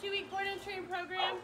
two-week board and train program,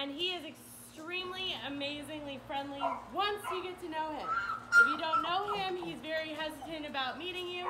and he is extremely, amazingly friendly once you get to know him. If you don't know him, he's very hesitant about meeting you,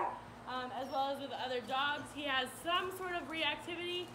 um, as well as with other dogs. He has some sort of reactivity,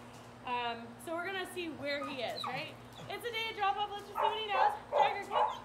um, so we're gonna see where he is, right? It's a day of drop off, let's just see what he knows. Jaggar, come.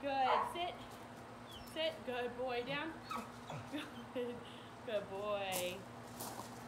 Good, sit, sit, good boy, down. Good, good boy.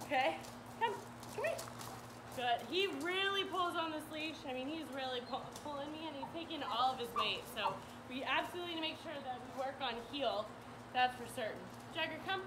Okay, come, come here. Good. He really pulls on this leash. I mean, he's really pull, pulling me and he's taking all of his weight. So we absolutely need to make sure that we work on heel. That's for certain. Jaggar, come.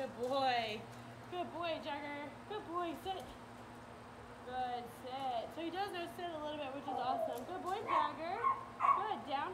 Good boy. Good boy, Jaggar. Good boy. Sit. Good. Sit. So he does know sit a little bit, which is awesome. Good boy, Jaggar. Good. Down.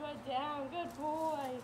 Good. Down. Good boy.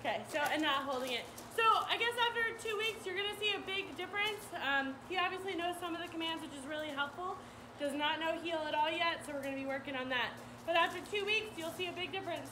Okay, so, and not holding it. So, I guess after two weeks, you're gonna see a big difference. Um, he obviously knows some of the commands, which is really helpful. Does not know heel at all yet, so we're gonna be working on that. But after two weeks, you'll see a big difference.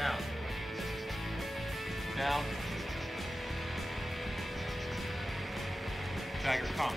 Down. Jaggar, come.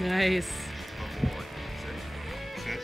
Nice. Good boy. Sit. Sit.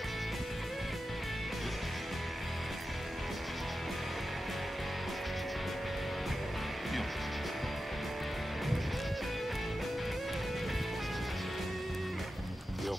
Heel. Heel.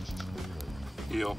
Heel.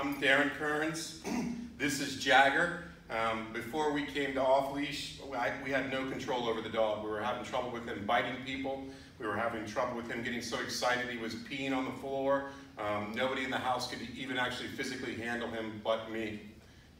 I'm Darren Kearns. this is Jaggar. Um, before we came to off leash, I, we had no control over the dog. We were having trouble with him biting people. We were having trouble with him getting so excited he was peeing on the floor. Um, nobody in the house could even actually physically handle him but me.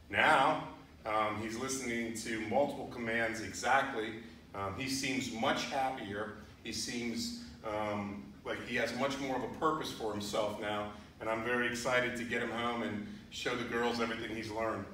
Now, um, he's listening to multiple commands exactly. Um, he seems much happier. He seems um, like he has much more of a purpose for himself now. And I'm very excited to get him home and show the girls everything he's learned.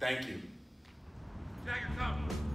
Thank you. Jaggar, come.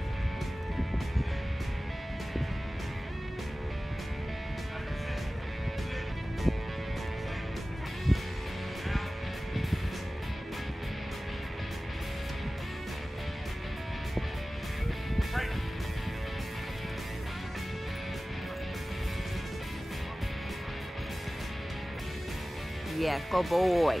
Yeah, go boy.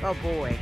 Go boy.